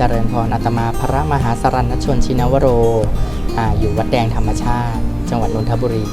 จริญพรอาตมาพระมหาสรณชนชินวโรออยู่วัดแดงธรรมชาติ จังหวัดนนทบุรี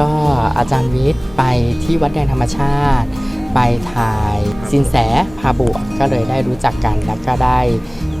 ก็อาจารย์วิทย์ไปที่วัดแดงธรรมชาติ ไปถ่ายสินแสพาบวกก็เลยได้รู้จักกันแล้วก็ได้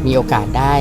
มีโอกาสได้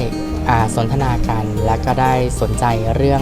สนทนากัน แล้วก็ได้สนใจเรื่อง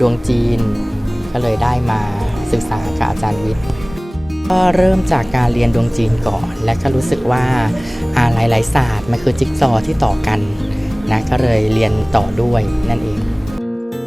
ดวงจีน ก็เลยได้มาศึกษากับอาจารย์วิทย์ ก็เริ่มจากการเรียนดวงจีนก่อน และก็รู้สึกว่าอาหลายๆศาสตร์มันคือจิ๊กซอว์ที่ต่อกันนะก็เลยเรียนต่อด้วยนั่นเอง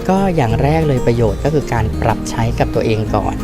ก็อย่างแรกเลยประโยชน์ก็คือการปรับใช้กับตัวเองก่อน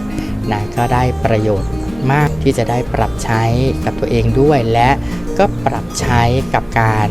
นะก็ได้ประโยชน์มากที่จะได้ปรับใช้กับตัวเองด้วย และก็ปรับใช้กับการ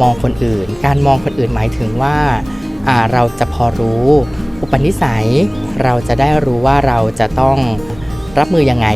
มองคนอื่น การมองคนอื่นหมายถึงว่าเราจะพอรู้อุปนิสัย เราจะได้รู้ว่าเราจะต้อง รับมือยังไง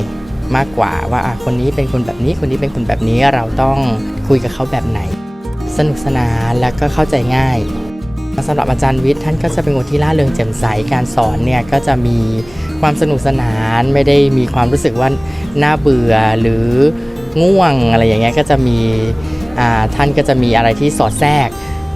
มากกว่าว่าคนนี้เป็นคนแบบนี้คนนี้เป็นคนแบบนี้เราต้องคุยกับเขาแบบไหน สนุกสนานและก็เข้าใจง่ายสำหรับอาจารย์วิทย์ท่านก็จะเป็นคนที่ล่าเริงแจ่มใสการสอนเนี่ยก็จะมีความสนุกสนานไม่ได้มีความรู้สึกว่าน่าเบื่อหรือง่วงอะไรอย่างเงี้ยก็จะมีท่านก็จะมีอะไรที่สอดแทรก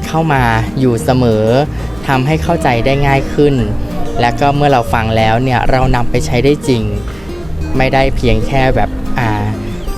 เข้ามาอยู่เสมอทำให้เข้าใจได้ง่ายขึ้น และก็เมื่อเราฟังแล้วเนี่ยเรานำไปใช้ได้จริง ไม่ได้เพียงแค่แบบอ่า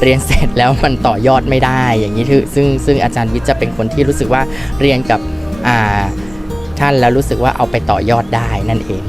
เรียนเสร็จแล้วมันต่อยอดไม่ได้อย่างนี้คือซึ่งซึ่งอาจารย์วิทย์จะเป็นคนที่รู้สึกว่าเรียนกับอ่าท่านแล้วรู้สึกว่าเอาไปต่อยอดได้นั่นเอง